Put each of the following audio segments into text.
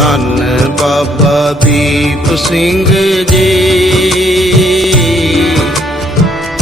ਧੰਨ ਬਾਬਾ ਦੀਪ ਸਿੰਘ ਜੀ।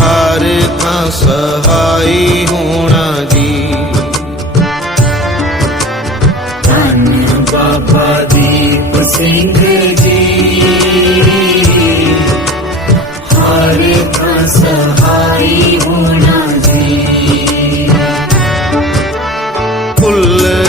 ਹਰ ਥਾਂ ਸਹਾਈ ਹੋਣਾ ਜੀ। ਧੰਨ ਬਾਬਾ ਦੀਪ ਸਿੰਘ ਜੀ। ਹਰ ਥਾਂ ਸਹਾਈ ਹੋਣਾ ਜੀ। ਹਾਰਿਆ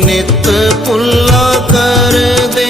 ਅਸੀਂ ਨਿਤ ਭੁੱਲਾ ਕਰਦੇ।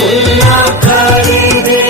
ਭੁੱਲਾ ਕਰਦੇ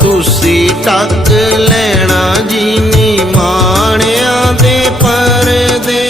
ਤੁਸੀਂ ਟੱਕ ਲੈਣਾ ਜੀ ਮਾਣਿਆਂ ਦੇ ਪਰਦੇ।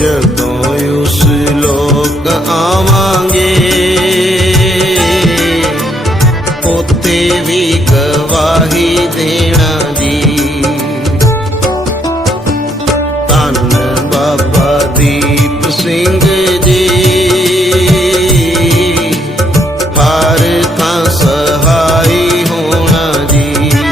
ਜਦੋਂ ਉਸ ਲੋਕ ਆਵਾ ਦੇਵੀ ਗਵਾਹੀ ਦੇਣਾ ਜੀ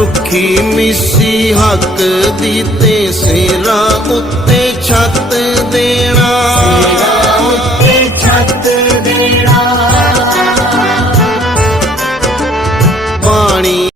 ਰੁੱਖੀ ਮਿੱਸੀ ਹੱਕ ਦੀ ਤੇ ਸੇਰਾ ਉੱਤੇ ਛੱਤ ਦੇਣਾ।